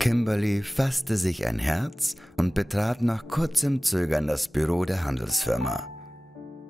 Kimberly fasste sich ein Herz und betrat nach kurzem Zögern das Büro der Handelsfirma.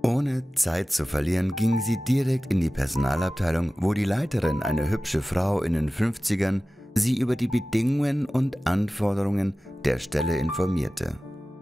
Ohne Zeit zu verlieren, ging sie direkt in die Personalabteilung, wo die Leiterin, eine hübsche Frau in den 50ern, sie über die Bedingungen und Anforderungen der Stelle informierte.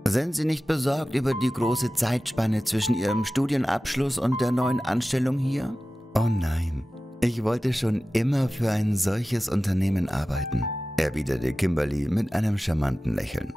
Sind Sie nicht besorgt über die große Zeitspanne zwischen Ihrem Studienabschluss und der neuen Anstellung hier? Oh nein, ich wollte schon immer für ein solches Unternehmen arbeiten, erwiderte Kimberly mit einem charmanten Lächeln.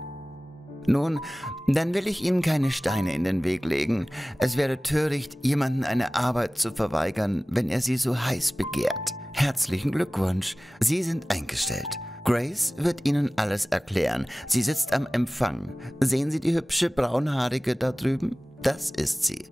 Nun, dann will ich Ihnen keine Steine in den Weg legen. Es wäre töricht, jemanden eine Arbeit zu verweigern, wenn er sie so heiß begehrt. Herzlichen Glückwunsch, Sie sind eingestellt. Grace wird Ihnen alles erklären. Sie sitzt am Empfang. Sehen Sie die hübsche braunhaarige da drüben? Das ist sie,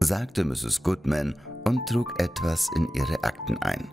sagte Mrs. Goodman und trug etwas in ihre Akten ein.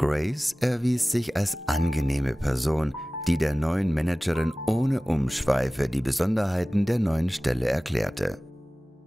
Grace erwies sich als angenehme Person, die der neuen Managerin ohne Umschweife die Besonderheiten der neuen Stelle erklärte.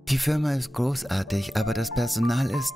Die Firma ist großartig, aber das Personal ist,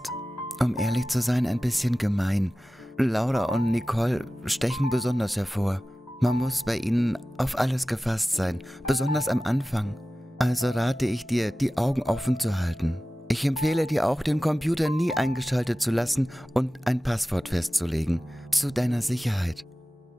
um ehrlich zu sein, ein bisschen gemein. Laura und Nicole stechen besonders hervor. Man muss bei ihnen auf alles gefasst sein, besonders am Anfang. Also rate ich dir, die Augen offen zu halten. Ich empfehle dir auch, den Computer nie eingeschaltet zu lassen und ein Passwort festzulegen. Zu deiner Sicherheit,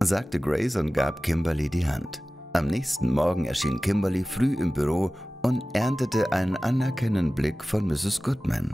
sagte Grace und gab Kimberly die Hand. Am nächsten Morgen erschien Kimberly früh im Büro und erntete einen anerkennenden Blick von Mrs. Goodman.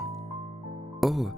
Oh,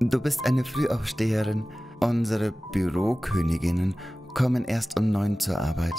du bist eine Frühaufsteherin, Unsere Büroköniginnen kommen erst um neun zur Arbeit,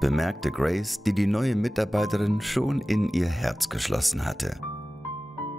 bemerkte Grace, die die neue Mitarbeiterin schon in ihr Herz geschlossen hatte.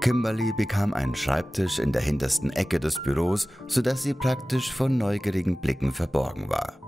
Kimberly bekam einen Schreibtisch in der hintersten Ecke des Büros, sodass sie praktisch von neugierigen Blicken verborgen war.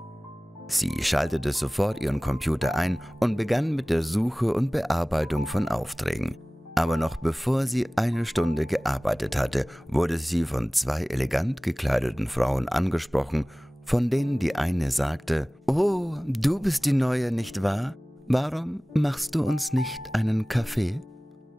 Sie schaltete sofort ihren Computer ein und begann mit der Suche und Bearbeitung von Aufträgen. Aber noch bevor sie eine Stunde gearbeitet hatte, wurde sie von zwei elegant gekleideten Frauen angesprochen, von denen die eine sagte, Oh, du bist die Neue, nicht wahr? Warum machst du uns nicht einen Kaffee?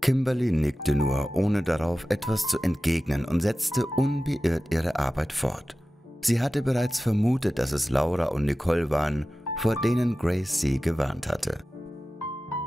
Kimberly nickte nur, ohne darauf etwas zu entgegnen und setzte unbeirrt ihre Arbeit fort. Sie hatte bereits vermutet, dass es Laura und Nicole waren, vor denen Grace sie gewarnt hatte.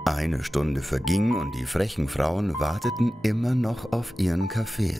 Eine Stunde verging und die frechen Frauen warteten immer noch auf ihren Kaffee.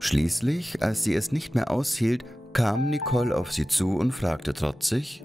Schließlich, als sie es nicht mehr aushielt, kam Nicole auf sie zu und fragte trotzig,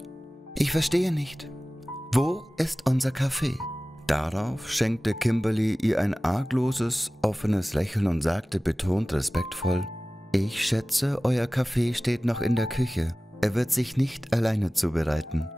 Ich verstehe nicht. Wo ist unser Kaffee? Darauf schenkte Kimberly ihr ein argloses, offenes Lächeln und sagte betont respektvoll, Ich schätze, euer Kaffee steht noch in der Küche. Er wird sich nicht alleine zubereiten.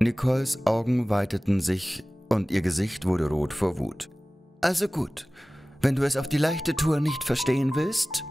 Nicoles Augen weiteten sich und ihr Gesicht wurde rot vor Wut. Also gut, wenn du es auf die leichte Tour nicht verstehen willst,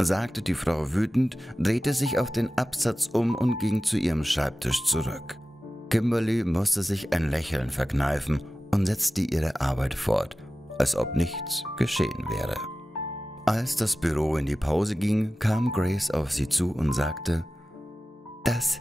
sagte die Frau wütend, drehte sich auf den Absatz um und ging zu ihrem Schreibtisch zurück. Kimberly musste sich ein Lächeln verkneifen und setzte ihre Arbeit fort, als ob nichts geschehen wäre. Als das Büro in die Pause ging, kam Grace auf sie zu und sagte, Das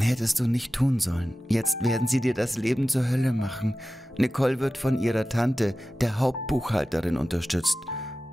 Hättest du nicht tun sollen. Jetzt werden sie dir das Leben zur Hölle machen. Nicole wird von ihrer Tante, der Hauptbuchhalterin, unterstützt.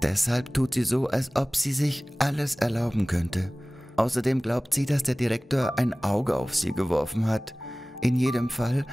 Deshalb tut sie so, als ob sie sich alles erlauben könnte. Außerdem glaubt sie, dass der Direktor ein Auge auf sie geworfen hat. In jedem Fall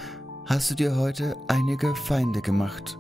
hast du dir heute einige Feinde gemacht.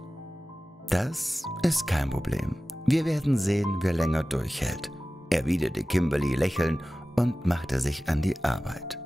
Das ist kein Problem. Wir werden sehen, wer länger durchhält, erwiderte Kimberly lächelnd und machte sich an die Arbeit.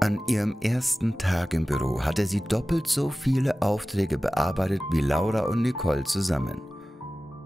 An ihrem ersten Tag im Büro hatte sie doppelt so viele Aufträge bearbeitet wie Laura und Nicole zusammen.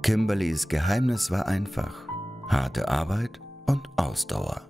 Kimberlys Geheimnis war einfach. Harte Arbeit und Ausdauer.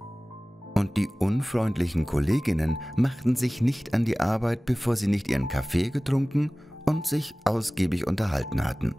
Und die unfreundlichen Kolleginnen machten sich nicht an die Arbeit, bevor sie nicht ihren Kaffee getrunken und sich ausgiebig unterhalten hatten.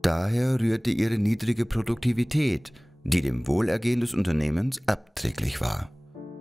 Daher rührte ihre niedrige Produktivität, die dem Wohlergehen des Unternehmens abträglich war.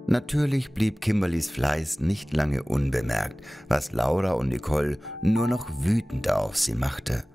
Natürlich blieb Kimberlys Fleiß nicht lange unbemerkt, was Laura und Nicole nur noch wütender auf sie machte.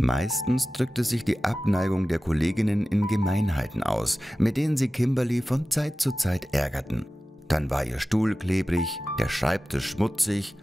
Meistens drückte sich die Abneigung der Kolleginnen in Gemeinheiten aus, mit denen sie Kimberly von Zeit zu Zeit ärgerten. Dann war ihr Stuhl klebrig, der Schreibtisch schmutzig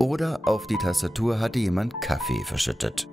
oder auf die Tastatur hatte jemand Kaffee verschüttet.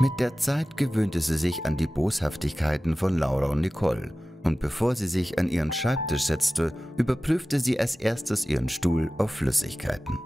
Mit der Zeit gewöhnte sie sich an die Boshaftigkeiten von Laura und Nicole und bevor sie sich an ihren Schreibtisch setzte, überprüfte sie als erstes ihren Stuhl auf Flüssigkeiten.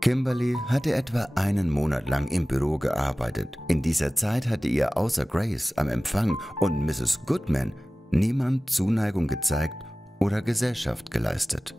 Kimberly hatte etwa einen Monat lang im Büro gearbeitet. In dieser Zeit hatte ihr außer Grace am Empfang und Mrs. Goodman niemand Zuneigung gezeigt oder Gesellschaft geleistet.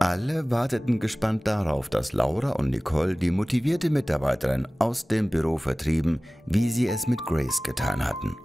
Alle warteten gespannt darauf, dass Laura und Nicole die motivierte Mitarbeiterin aus dem Büro vertrieben, wie sie es mit Grace getan hatten.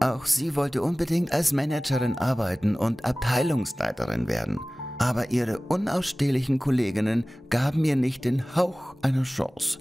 Auch sie wollte unbedingt als Managerin arbeiten und Abteilungsleiterin werden – aber ihre unausstehlichen Kolleginnen gaben mir nicht den Hauch einer Chance.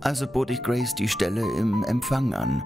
Also bot ich Grace die Stelle im Empfang an.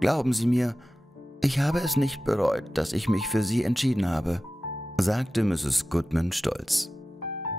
Glauben Sie mir, ich habe es nicht bereut, dass ich mich für Sie entschieden habe, sagte Mrs. Goodman stolz.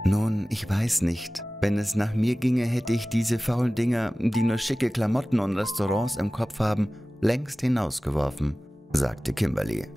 Nun, ich weiß nicht. Wenn es nach mir ginge, hätte ich diese faulen Dinger, die nur schicke Klamotten und Restaurants im Kopf haben, längst hinausgeworfen, sagte Kimberly.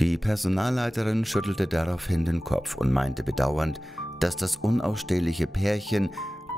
Die Personalleiterin schüttelte daraufhin den Kopf und meinte bedauernd, dass das unausstehliche Pärchen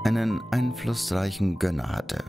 einen einflussreichen Gönner hatte.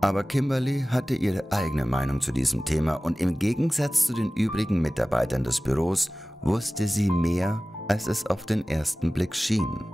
Aber Kimberly hatte ihre eigene Meinung zu diesem Thema und im Gegensatz zu den übrigen Mitarbeitern des Büros wusste sie mehr, als es auf den ersten Blick schien.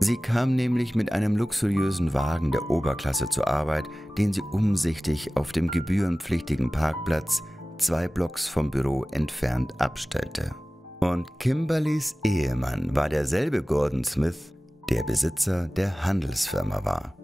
Sie kam nämlich mit einem luxuriösen Wagen der Oberklasse zur Arbeit, den sie umsichtig auf dem gebührenpflichtigen Parkplatz zwei Blocks vom Büro entfernt abstellte. Und Kimberlys Ehemann war derselbe Gordon Smith, der Besitzer der Handelsfirma war.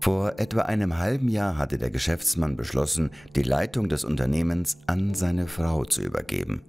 Vor etwa einem halben Jahr hatte der Geschäftsmann beschlossen, die Leitung des Unternehmens an seine Frau zu übergeben.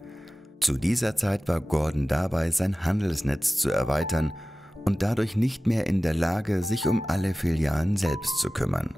Zu dieser Zeit war Gordon dabei, sein Handelsnetz zu erweitern und dadurch nicht mehr in der Lage, sich um alle Filialen selbst zu kümmern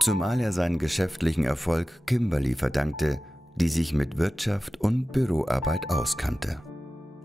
zumal er seinen geschäftlichen Erfolg Kimberly verdankte, die sich mit Wirtschaft und Büroarbeit auskannte.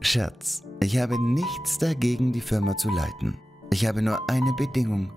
Scherz, ich habe nichts dagegen, die Firma zu leiten. Ich habe nur eine Bedingung.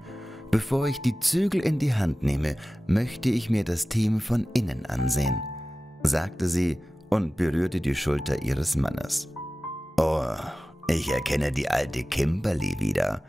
Bevor ich die Zügel in die Hand nehme, möchte ich mir das Team von innen ansehen, sagte sie und berührte die Schulter ihres Mannes. Oh, ich erkenne die alte Kimberly wieder,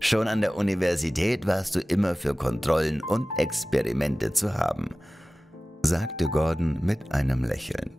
Schon an der Universität warst du immer für Kontrollen und Experimente zu haben, sagte Gordon mit einem Lächeln.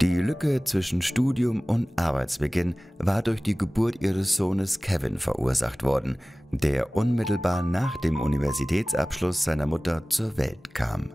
Die Lücke zwischen Studium und Arbeitsbeginn war durch die Geburt ihres Sohnes Kevin verursacht worden, der unmittelbar nach dem Universitätsabschluss seiner Mutter zur Welt kam.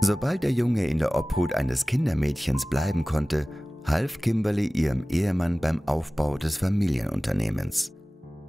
Sobald der Junge in der Obhut eines Kindermädchens bleiben konnte, half Kimberly ihrem Ehemann beim Aufbau des Familienunternehmens.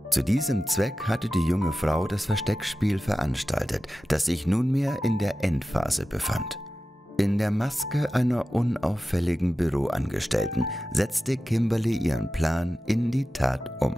Zu diesem Zweck hatte die junge Frau das Versteckspiel veranstaltet, das sich nunmehr in der Endphase befand. In der Maske einer unauffälligen Büroangestellten setzte Kimberly ihren Plan in die Tat um.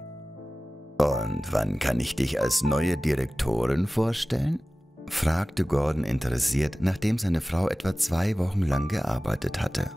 Und wann kann ich dich als neue Direktorin vorstellen? fragte Gordon interessiert, nachdem seine Frau etwa zwei Wochen lang gearbeitet hatte.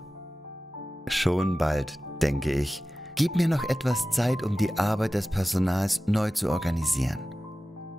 Schon bald, denke ich, Gib mir noch etwas Zeit, um die Arbeit des Personals neu zu organisieren,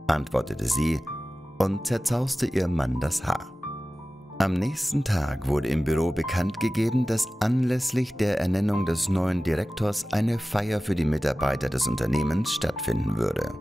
antwortete sie und zerzauste ihrem Mann das Haar. Am nächsten Tag wurde im Büro bekannt gegeben, dass anlässlich der Ernennung des neuen Direktors eine Feier für die Mitarbeiter des Unternehmens stattfinden würde.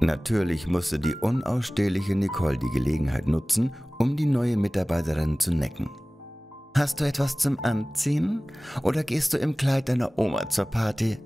Natürlich musste die unausstehliche Nicole die Gelegenheit nutzen, um die neue Mitarbeiterin zu necken. Hast du etwas zum Anziehen? Oder gehst du im Kleid deiner Oma zur Party?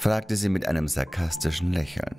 fragte sie mit einem sarkastischen Lächeln.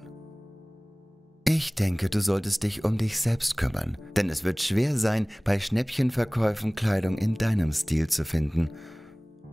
Ich denke, du solltest dich um dich selbst kümmern, denn es wird schwer sein, bei Schnäppchenverkäufen Kleidung in deinem Stil zu finden,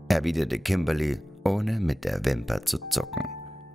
erwiderte Kimberly, ohne mit der Wimper zu zucken.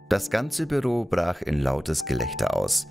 Das ganze Büro brach in lautes Gelächter aus.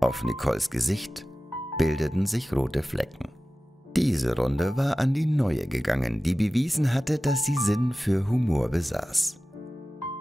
Auf Nicoles Gesicht bildeten sich rote Flecken. Diese Runde war an die Neue gegangen, die bewiesen hatte, dass sie Sinn für Humor besaß.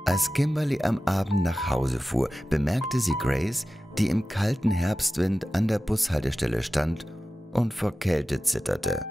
Als Kimberly am Abend nach Hause fuhr, bemerkte sie Grace, die im kalten Herbstwind an der Bushaltestelle stand und vor Kälte zitterte.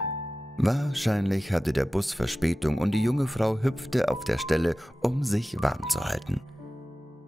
Wahrscheinlich hatte der Bus Verspätung und die junge Frau hüpfte auf der Stelle, um sich warm zu halten.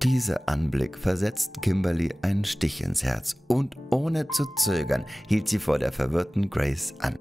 Dieser Anblick versetzt Kimberly einen Stich ins Herz und ohne zu zögern hielt sie vor der verwirrten Grace an.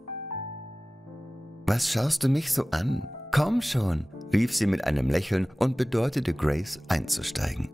Was schaust du mich so an? Komm schon, rief sie mit einem Lächeln und bedeutete Grace einzusteigen.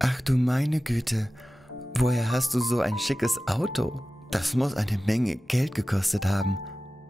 Ach du meine Güte, woher hast du so ein schickes Auto? Das muss eine Menge Geld gekostet haben,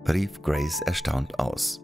rief Grace erstaunt aus.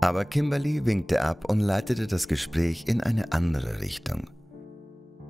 Aber Kimberly winkte ab und leitete das Gespräch in eine andere Richtung.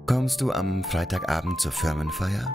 Kommst du am Freitagabend zur Firmenfeier?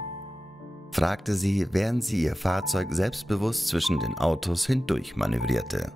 fragte sie, während sie ihr Fahrzeug selbstbewusst zwischen den Autos hindurch manövrierte.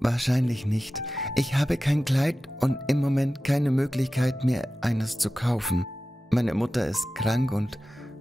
Wahrscheinlich nicht. Ich habe kein Kleid und im Moment keine Möglichkeit, mir eines zu kaufen. Meine Mutter ist krank und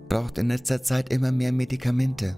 braucht in letzter Zeit immer mehr Medikamente,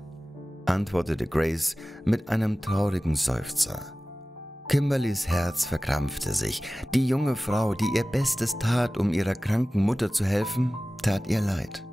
antwortete Grace mit einem traurigen Seufzer. Kimberlys Herz verkrampfte sich. Die junge Frau, die ihr Bestes tat, um ihrer kranken Mutter zu helfen, tat ihr leid.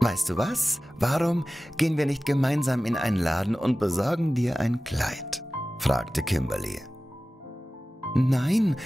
Weißt du was? Warum gehen wir nicht gemeinsam in einen Laden und besorgen dir ein Kleid? fragte Kimberly. Nein,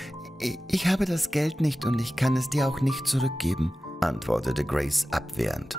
ich habe das Geld nicht und ich kann es dir auch nicht zurückgeben, antwortete Grace abwehrend.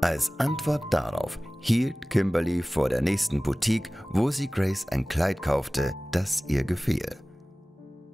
Als Antwort darauf hielt Kimberly vor der nächsten Boutique, wo sie Grace ein Kleid kaufte, das ihr gefiel.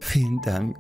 Vielen Dank.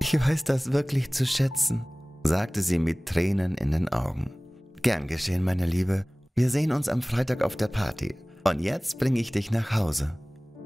Ich weiß das wirklich zu schätzen, sagte sie mit Tränen in den Augen. Gern geschehen, meine Liebe. Wir sehen uns am Freitag auf der Party. Und jetzt bringe ich dich nach Hause,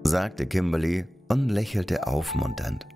sagte Kimberly und lächelte aufmunternd.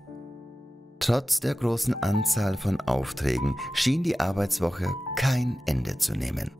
Trotz der großen Anzahl von Aufträgen schien die Arbeitswoche kein Ende zu nehmen.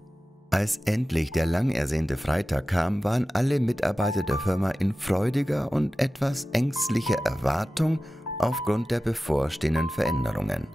Als endlich der lang ersehnte Freitag kam, waren alle Mitarbeiter der Firma in freudiger und etwas ängstlicher Erwartung aufgrund der bevorstehenden Veränderungen.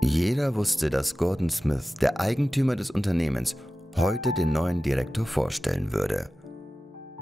Jeder wusste, dass Gordon Smith, der Eigentümer des Unternehmens, heute den neuen Direktor vorstellen würde.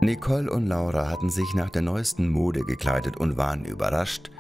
Nicole und Laura hatten sich nach der neuesten Mode gekleidet und waren überrascht,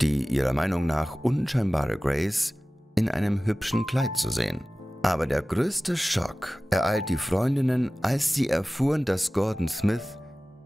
die ihrer Meinung nach unscheinbare Grace in einem hübschen Kleid zu sehen. Aber der größte Schock ereilt die Freundinnen, als sie erfuhren, dass Gordon Smith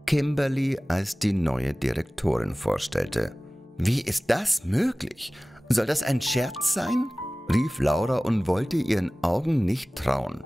Kimberly als die neue Direktorin vorstellte. Wie ist das möglich? Soll das ein Scherz sein? rief Laura und wollte ihren Augen nicht trauen.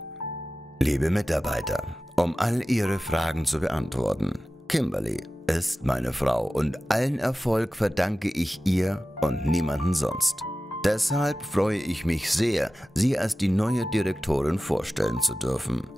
Liebe Mitarbeiter, um all Ihre Fragen zu beantworten, Kimberly ist meine Frau und allen Erfolg verdanke ich ihr und niemanden sonst. Deshalb freue ich mich sehr, Sie als die neue Direktorin vorstellen zu dürfen,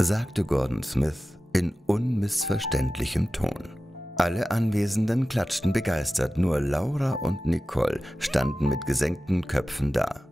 sagte Gordon Smith in unmissverständlichem Ton. Alle Anwesenden klatschten begeistert, nur Laura und Nicole standen mit gesenkten Köpfen da.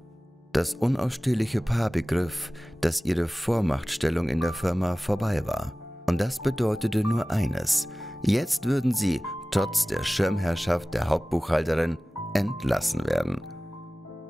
Das unausstehliche Paar begriff, dass ihre Vormachtstellung in der Firma vorbei war. Und das bedeutete nur eines, Jetzt würden sie, trotz der Schirmherrschaft der Hauptbuchhalterin, entlassen werden.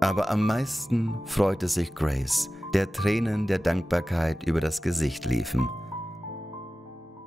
Aber am meisten freute sich Grace, der Tränen der Dankbarkeit über das Gesicht liefen.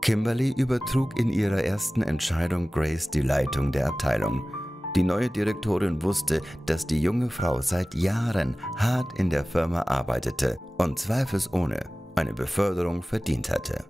Kimberly übertrug in ihrer ersten Entscheidung Grace die Leitung der Abteilung. Die neue Direktorin wusste, dass die junge Frau seit Jahren hart in der Firma arbeitete und zweifelsohne eine Beförderung verdient hatte.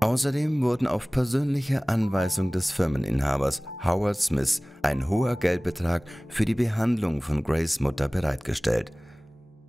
Außerdem wurden auf persönliche Anweisung des Firmeninhabers Howard Smith ein hoher Geldbetrag für die Behandlung von Grace Mutter bereitgestellt,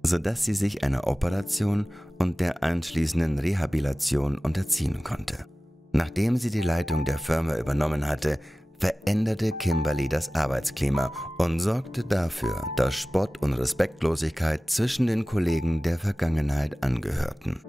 sodass sie sich einer Operation und der anschließenden Rehabilitation unterziehen konnte. Nachdem sie die Leitung der Firma übernommen hatte, veränderte Kimberly das Arbeitsklima und sorgte dafür, dass Spott und Respektlosigkeit zwischen den Kollegen der Vergangenheit angehörten.